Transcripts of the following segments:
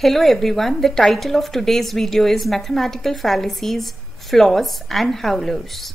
Hello everyone, the title of today's video is Mathematical Fallacies, Flaws and Howlers.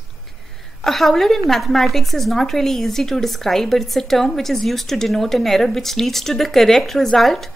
A howler in mathematics is not really easy to describe but it's a term which is used to denote an error which leads to the correct result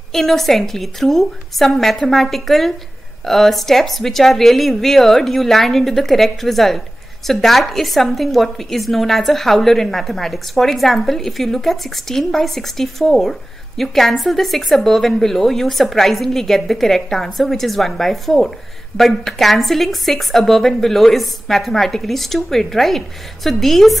innocently through some mathematical uh, steps which are really weird you land into the correct result. So that is something what is known as a howler in mathematics. For example, if you look at 16 by 64 you cancel the 6 above and below, you surprisingly get the correct answer, which is 1 by 4. But cancelling 6 above and below is mathematically stupid, right? So these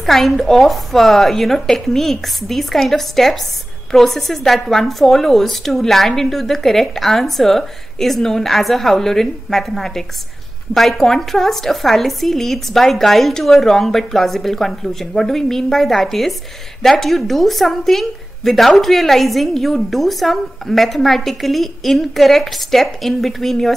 kind of, uh, you know, techniques, these kind of steps, processes that one follows to land into the correct answer is known as a howler in mathematics. By contrast, a fallacy leads by guile to a wrong but plausible conclusion. What do we mean by that is that you do something without realizing you do some mathematically incorrect step in between your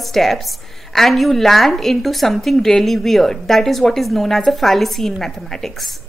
steps and you land into something really weird. That is what is known as a fallacy in mathematics.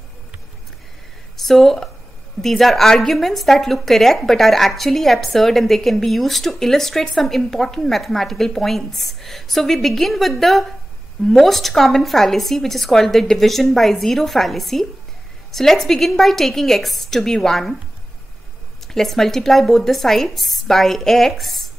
So these are arguments that look correct but are actually absurd and they can be used to illustrate some important mathematical points. So we begin with the most common fallacy which is called the division by zero fallacy. So let's begin by taking x to be 1 Let's multiply both the sides by x.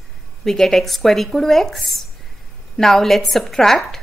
We get x square equal to x. Now let's subtract.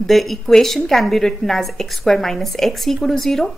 The equation can be written as x square minus x equal to 0.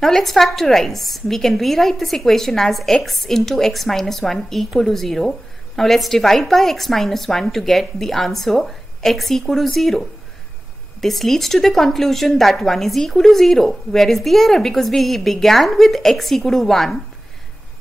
Now let's factorize. We can rewrite this equation as x into x minus 1 equal to 0. Now let's divide by x minus 1 to get the answer x equal to 0. This leads to the conclusion that 1 is equal to 0. Where is the error? Because we began with x equal to 1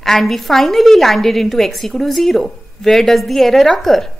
and we finally landed into x equal to 0. Where does the error occur?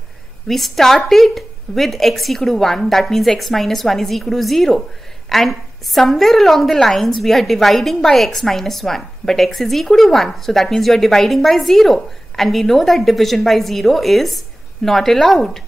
We started with x equal to 1 that means x minus 1 is equal to 0 and somewhere along the lines we are dividing by x minus 1 but x is equal to 1 so that means you are dividing by 0 and we know that division by 0 is not allowed.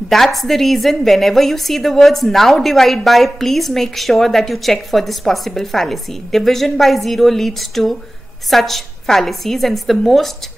That's the reason whenever you see the words now divide by please make sure that you check for this possible fallacy. Division by 0 leads to such fallacies and it's the most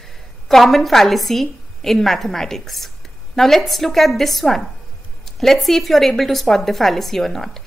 common fallacy in mathematics. Now let's look at this one. Let's see if you're able to spot the fallacy or not.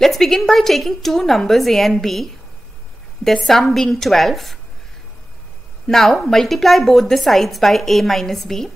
Let's begin by taking two numbers a and b, their sum being 12. Now multiply both the sides by a minus b.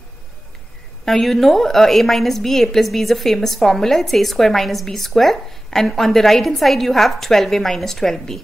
Now you know uh, a minus b, a plus b is a famous formula. It's a square minus b square and on the right hand side you have 12a minus 12b.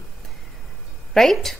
Right?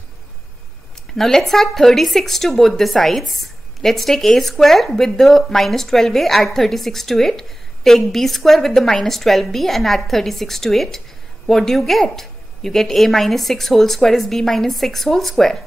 Now let's add 36 to both the sides. Let's take a square with the minus 12a, add 36 to it. Take b square with the minus 12b and add 36 to it. What do you get? You get a minus 6 whole square is b minus 6 whole square.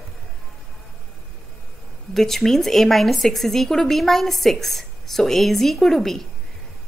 Which means a minus 6 is equal to b minus 6. So a is equal to b.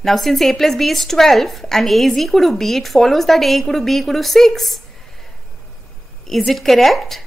Now since a plus b is 12 and a is equal to b, it follows that a equal to b equal to 6. Is it correct?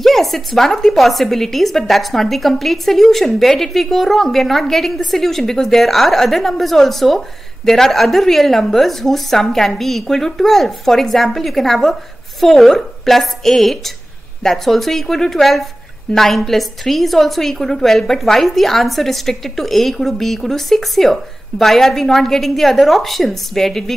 Yes, it's one of the possibilities, but that's not the complete solution. Where did we go wrong? We are not getting the solution because there are other numbers also. There are other real numbers whose sum can be equal to 12. For example, you can have a 4 plus 8. That's also equal to 12. 9 plus 3 is also equal to 12. But why is the answer restricted to A equal to B equal to 6 here? Why are we not getting the other options? Where did we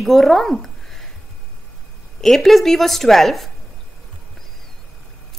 go wrong? A plus B was 12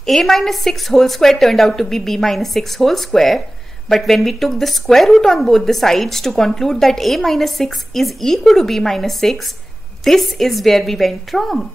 a minus 6 whole square turned out to be b minus 6 whole square. But when we took the square root on both the sides to conclude that a minus 6 is equal to b minus 6, this is where we went wrong.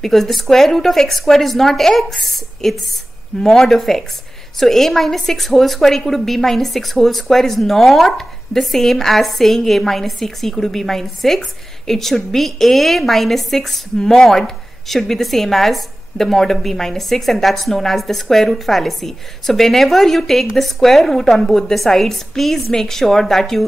Because the square root of x square is not x, it's mod of x. So a minus 6 whole square equal to b minus 6 whole square is not the same as saying a minus 6 equal to b minus 6. It should be a minus 6 mod should be the same as the mod of b minus 6 and that's known as the square root fallacy. So whenever you take the square root on both the sides, please make sure that you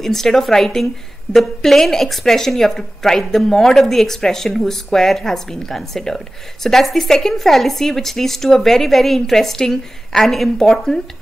instead of writing the plain expression, you have to write the mod of the expression whose square has been considered. So that's the second fallacy which leads to a very very interesting and important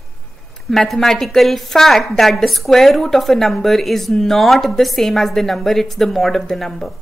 mathematical fact that the square root of a number is not the same as the number, it's the mod of the number.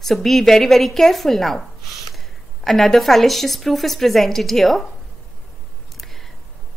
So be very very careful now. Another fallacious proof is presented here.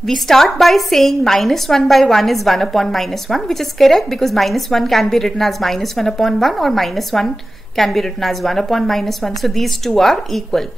We start by saying minus 1 by 1 is 1 upon minus 1 which is correct because minus 1 can be written as minus 1 upon 1 or minus 1 can be written as 1 upon minus 1. So these two are equal.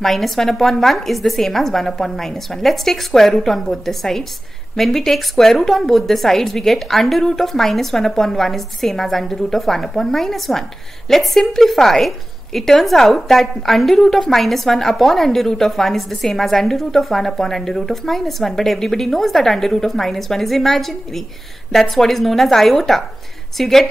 Minus 1 upon 1 is the same as 1 upon minus 1. Let's take square root on both the sides. When we take square root on both the sides, we get under root of minus 1 upon 1 is the same as under root of 1 upon minus 1. Let's simplify it turns out that under root of minus 1 upon under root of 1 is the same as under root of 1 upon under root of minus 1. But everybody knows that under root of minus 1 is imaginary. That's what is known as iota. So you get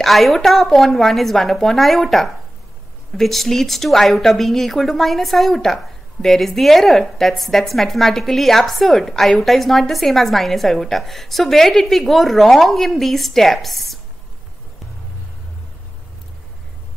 iota upon 1 is 1 upon iota, which leads to iota being equal to minus iota. Where is the error? That's that's mathematically absurd. Iota is not the same as minus iota. So where did we go wrong in these steps?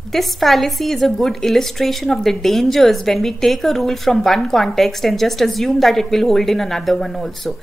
This fallacy is a good illustration of the dangers when we take a rule from one context and just assume that it will hold in another one also.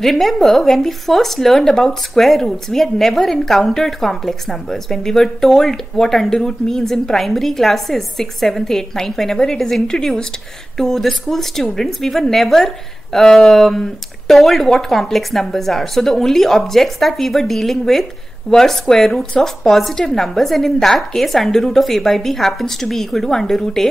Remember, when we first learned about square roots, we had never encountered complex numbers. When we were told what under root means in primary classes, 6th, 7th, 8th, 9th, whenever it is introduced to the school students, we were never um, told what complex numbers are. So the only objects that we were dealing with were square roots of positive numbers and in that case under root of a by b happens to be equal to under root a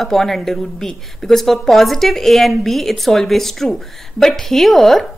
upon under root b because for positive a and b it's always true. But here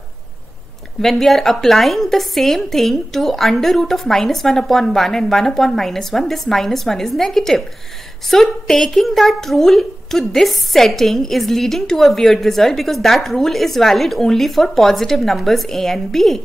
when we are applying the same thing to under root of minus 1 upon 1 and 1 upon minus 1 this minus 1 is negative. So taking that rule to this setting is leading to a weird result because that rule is valid only for positive numbers a and b.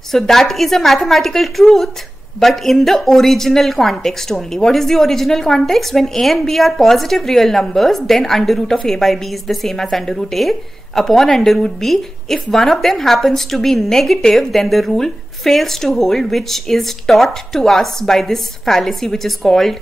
So that is a mathematical truth but in the original context only. What is the original context? When a and b are positive real numbers, then under root of a by b is the same as under root a upon under root b. If one of them happens to be negative, then the rule fails to hold, which is taught to us by this fallacy, which is called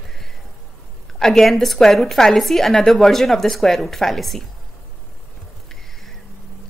again the square root fallacy, another version of the square root fallacy.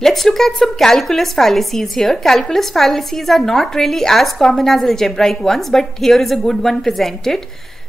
Let's look at some calculus fallacies here. Calculus fallacies are not really as common as algebraic ones, but here is a good one presented.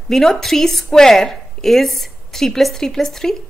We know 3 square is 3 plus 3 plus 3.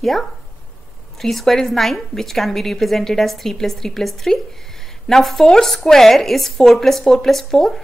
Yeah. 3 square is 9, which can be represented as 3 plus 3 plus 3. Now 4 square is 4 plus 4 plus 4.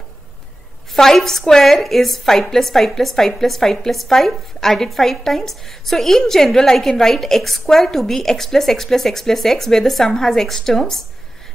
5 square is 5 plus 5 plus 5 plus 5 plus 5 added 5 times. So in general I can write x square to be x plus x plus x plus x where the sum has x terms.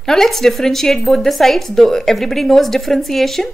Now let's differentiate both the sides though everybody knows differentiation.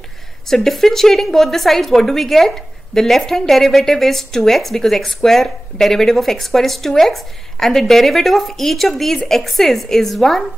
So differentiating both the sides what do we get? The left hand derivative is 2x because x square derivative of x square is 2x and the derivative of each of these x's is 1.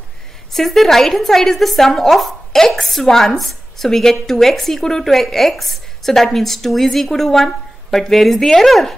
Since the right hand side is the sum of x ones so we get 2x equal to 2x. So that means 2 is equal to 1. But where is the error?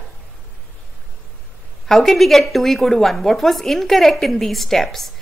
How can we get 2 equal to 1? What was incorrect in these steps?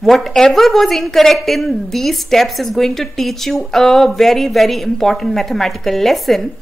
Whatever was incorrect in these steps is going to teach you a very, very important mathematical lesson.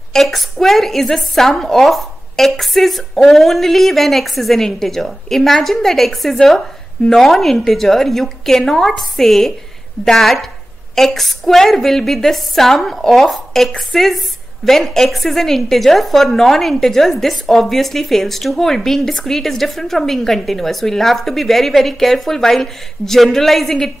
x square is a sum of x's only when x is an integer. Imagine that x is a non-integer. You cannot say that x square will be the sum of x's when x is an integer. For non-integers this obviously fails to hold. Being discrete is different from being continuous. We'll have to be very very careful while generalizing it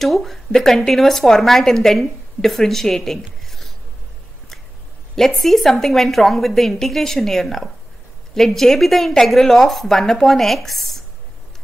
to the continuous format and then differentiating. Let's see something went wrong with the integration here now. Let j be the integral of 1 upon x.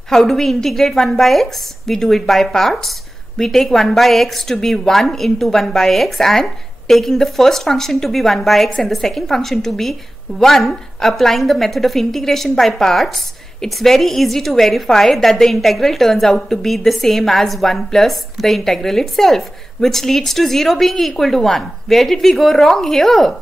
How do we integrate 1 by x? We do it by parts we take 1 by x to be 1 into 1 by x and taking the first function to be 1 by x and the second function to be 1 applying the method of integration by parts it's very easy to verify that the integral turns out to be the same as 1 plus the integral itself which leads to 0 being equal to 1 where did we go wrong here?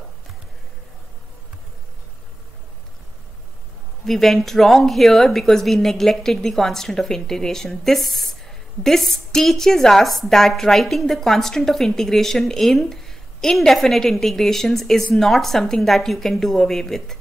We went wrong here because we neglected the constant of integration. This this teaches us that writing the constant of integration in indefinite integrations is not something that you can do away with.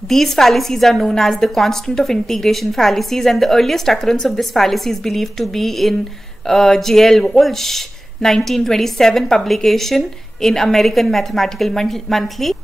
These fallacies are known as the constant of integration fallacies, and the earliest occurrence of this fallacy is believed to be in uh, J.L. Walsh 1927 publication in American Mathematical Monthly.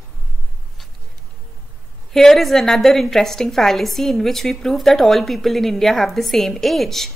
Here is another interesting fallacy in which we prove that all people in India have the same age.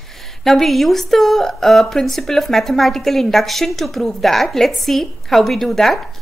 Now we use the uh, principle of mathematical induction to prove that. Let's see how we do that.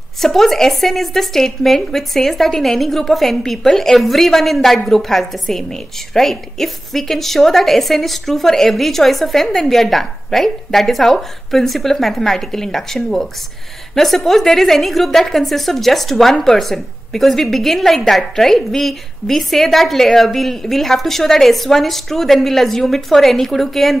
Suppose Sn is the statement which says that in any group of n people, everyone in that group has the same age, right? If we can show that Sn is true for every choice of n, then we are done, right? That is how principle of mathematical induction works. Now suppose there is any group that consists of just one person, because we begin like that right? We we say that uh, we'll we'll have to show that s1 is true then we'll assume it for n equal to k and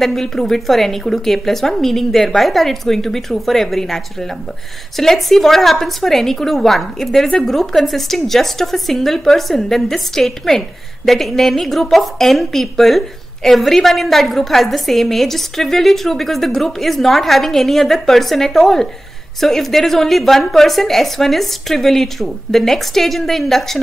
then we'll prove it for n equal to k plus 1 meaning thereby that it's going to be true for every natural number. So let's see what happens for n equal to 1 if there is a group consisting just of a single person then this statement that in any group of n people everyone in that group has the same age is trivially true because the group is not having any other person at all so if there is only one person, S1 is trivially true. The next stage in the induction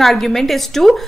argument is to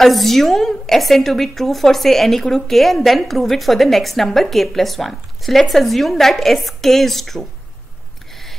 assume Sn to be true for say n equal to k and then prove it for the next number k plus 1. So let's assume that Sk is true.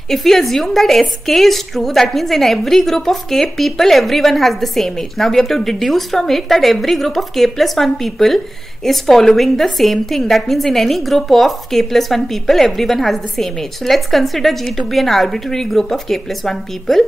If we assume that Sk is true, that means in every group of k people, everyone has the same age. Now we have to deduce from it that every group of k plus 1 people is following the same thing. That means in any group of k plus 1 people, everyone has the same age. So let's consider G to be an arbitrary group of k plus 1 people.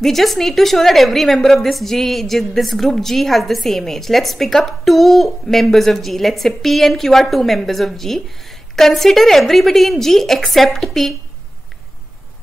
We just need to show that every member of this G, G, this group G has the same age. Let's pick up two members of G. Let's say P and Q are two members of G. Consider everybody in G except P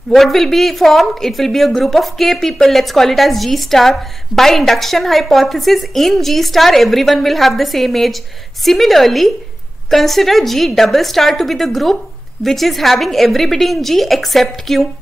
what will be formed? It will be a group of k people. Let's call it as G star. By induction hypothesis, in G star, everyone will have the same age. Similarly, consider G double star to be the group which is having everybody in G except Q.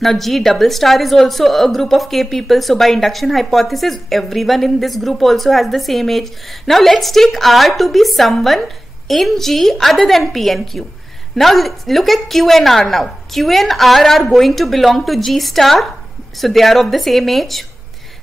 Now G double star is also a group of k people. So by induction hypothesis, everyone in this group also has the same age. Now let's take R to be someone in G other than P and Q. Now look at Q and R now. Q and R are going to belong to G star. So they are of the same age.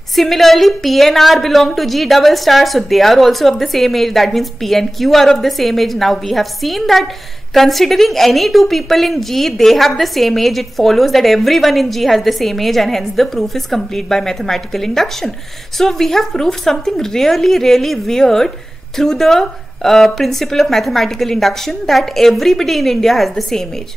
Similarly, P and R belong to G double star. So they are also of the same age. That means P and Q are of the same age. Now we have seen that considering any two people in G, they have the same age. It follows that everyone in G has the same age and hence the proof is complete by mathematical induction. So we have proved something really, really weird through the uh, principle of mathematical induction that everybody in India has the same age,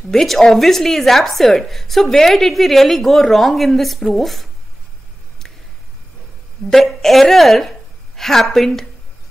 which obviously is absurd. So, where did we really go wrong in this proof? The error happened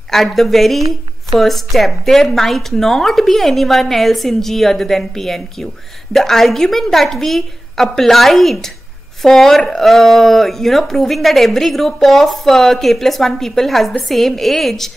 at the very first step. There might not be anyone else in G other than P and Q. The argument that we applied for uh, you know proving that every group of uh, k plus 1 people has the same age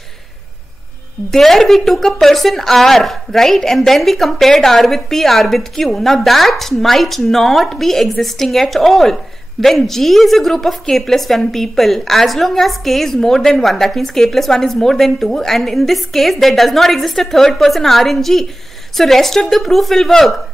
there we took a person R, right? And then we compared R with P, R with Q. Now that might not be existing at all. When G is a group of K plus 1 people, as long as K is more than 1, that means K plus 1 is more than 2. And in this case, there does not exist a third person R in G. So rest of the proof will work.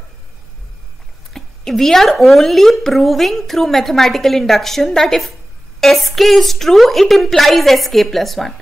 We are only proving through mathematical induction that if Sk is true, it implies Sk plus 1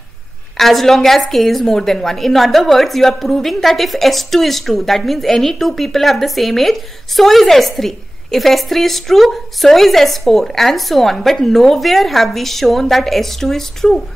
as long as k is more than 1. In other words, you are proving that if S2 is true, that means any two people have the same age, so is S3. If S3 is true, so is S4 and so on. But nowhere have we shown that S2 is true,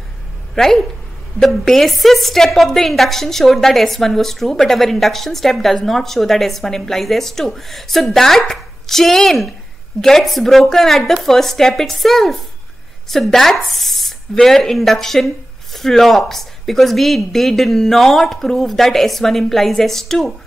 right? The basis step of the induction showed that S1 was true, but our induction step does not show that S1 implies S2. So that chain gets broken at the first step itself. So that's where induction flops because we did not prove that S1 implies S2,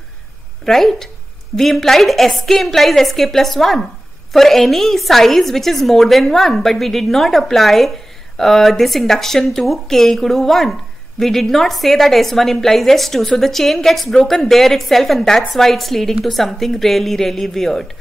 right? We implied SK implies SK plus 1 for any size which is more than 1, but we did not apply uh, this induction to k equal to 1. We did not say that S1 implies S2. So the chain gets broken there itself, and that's why it's leading to something really, really weird.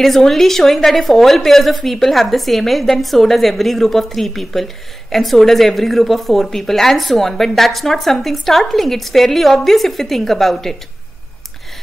It is only showing that if all pairs of people have the same age, then so does every group of three people, and so does every group of four people, and so on. But that's not something startling. It's fairly obvious if we think about it.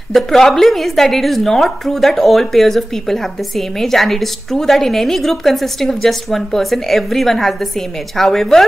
The problem is that it is not true that all pairs of people have the same age, and it is true that in any group consisting of just one person, everyone has the same age. However,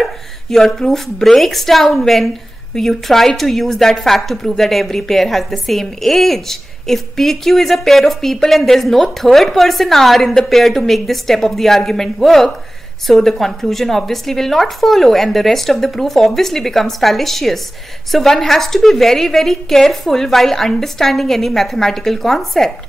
your proof breaks down when you try to use that fact to prove that every pair has the same age if PQ is a pair of people and there's no third person R in the pair to make this step of the argument work, So the conclusion obviously will not follow and the rest of the proof obviously becomes fallacious. So one has to be very very careful while understanding any mathematical concept.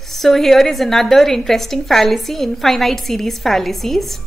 So here is another interesting fallacy, infinite series fallacies.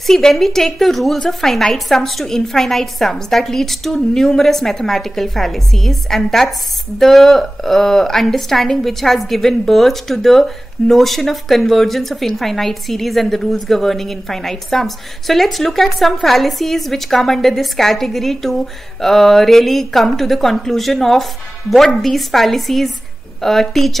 See, when we take the rules of finite sums to infinite sums, that leads to numerous mathematical fallacies, and that's the uh, understanding which has given birth to the notion of convergence of infinite series and the rules governing infinite sums. So let's look at some fallacies which come under this category to uh, really come to the conclusion of what these fallacies uh, teach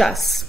us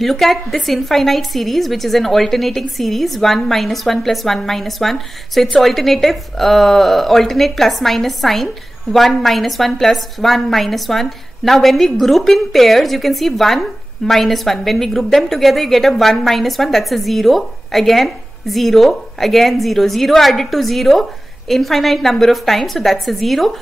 look at this infinite series which is an alternating series 1 minus 1 plus 1 minus 1 so it's alternative uh, alternate plus minus sign 1 minus 1 plus 1 minus 1 now when we group in pairs you can see 1 minus 1 when we group them together you get a 1 minus 1 that's a 0 again 0 again 0 0 added to 0 infinite number of times. So that's a 0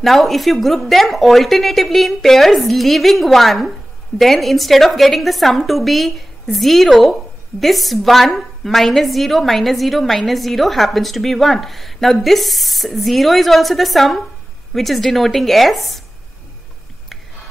now if you group them alternatively in pairs leaving 1 then instead of getting the sum to be 0 this 1 minus 0 minus 0 minus 0 happens to be 1 now this 0 is also the sum which is denoting s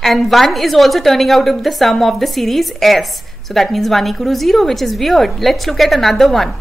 and 1 is also turning out of the sum of the series s. So that means 1 equal to 0 which is weird. Let's look at another one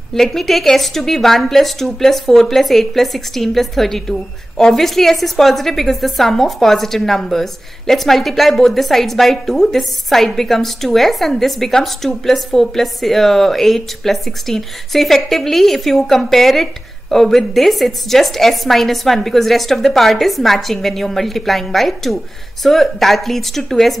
let me take s to be 1 plus 2 plus 4 plus 8 plus 16 plus 32. Obviously s is positive because the sum of positive numbers. Let's multiply both the sides by 2. This side becomes 2s and this becomes 2 plus 4 plus, uh, 8 plus 16. So effectively if you compare it uh, with this it's just s minus 1 because rest of the part is matching when you're multiplying by 2 so that leads to 2s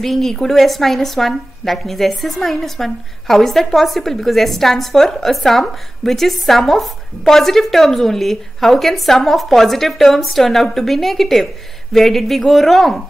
being equal to s minus 1 that means s is minus 1 how is that possible? Because s stands for a sum which is sum of positive terms only. How can sum of positive terms turn out to be negative? Where did we go wrong?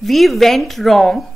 We went wrong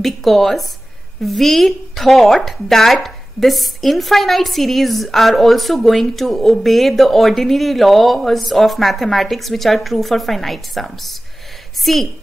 because we thought that this infinite series are also going to obey the ordinary laws of mathematics which are true for finite sums. See,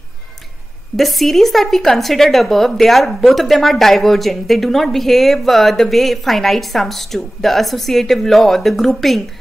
the series that we considered above, they are both of them are divergent. They do not behave uh, the way finite sums do. The associative law, the grouping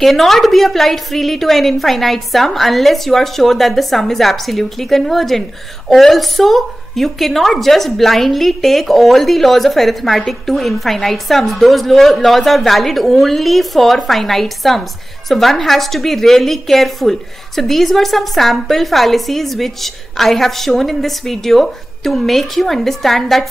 cannot be applied freely to an infinite sum unless you are sure that the sum is absolutely convergent. Also, you cannot just blindly take all the laws of arithmetic to infinite sums. Those laws are valid only for finite sums. So one has to be really careful. So these were some sample fallacies which I have shown in this video to make you understand that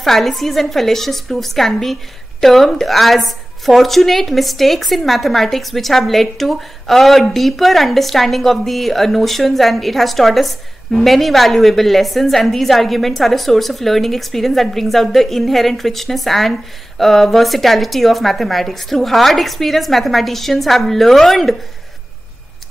fallacies and fallacious proofs can be termed as fortunate mistakes in mathematics which have led to a deeper understanding of the uh, notions and it has taught us many valuable lessons and these arguments are a source of learning experience that brings out the inherent richness and uh, versatility of mathematics. Through hard experience mathematicians have learned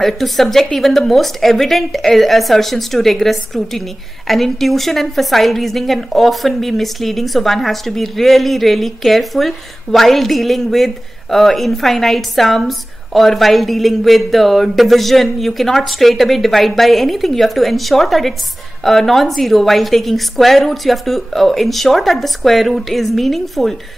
uh, to subject even the most evident uh, assertions to rigorous scrutiny. And intuition and facile reasoning can often be misleading. So one has to be really really careful while dealing with uh, infinite sums or while dealing with division you cannot straight away divide by anything. You have to ensure that it's uh, non-zero. While taking square roots you have to uh, ensure that the square root is meaningful.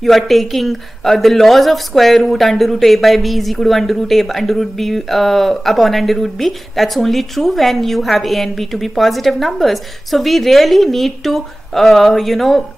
You are taking uh, the laws of square root under root a by b is equal to under root a under root b uh, upon under root b. That's only true when you have a and b to be positive numbers. So we really need to uh, you know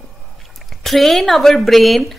train our brain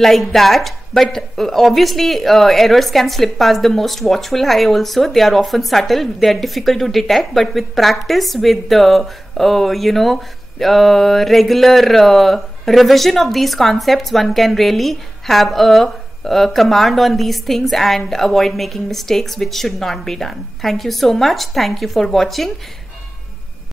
like that. But uh, obviously uh, errors can slip past the most watchful eye also. They are often subtle. They are difficult to detect. But with practice with the uh, you know uh, regular uh, revision of these concepts one can really have a, a command on these things and avoid making mistakes which should not be done. Thank you so much. Thank you for watching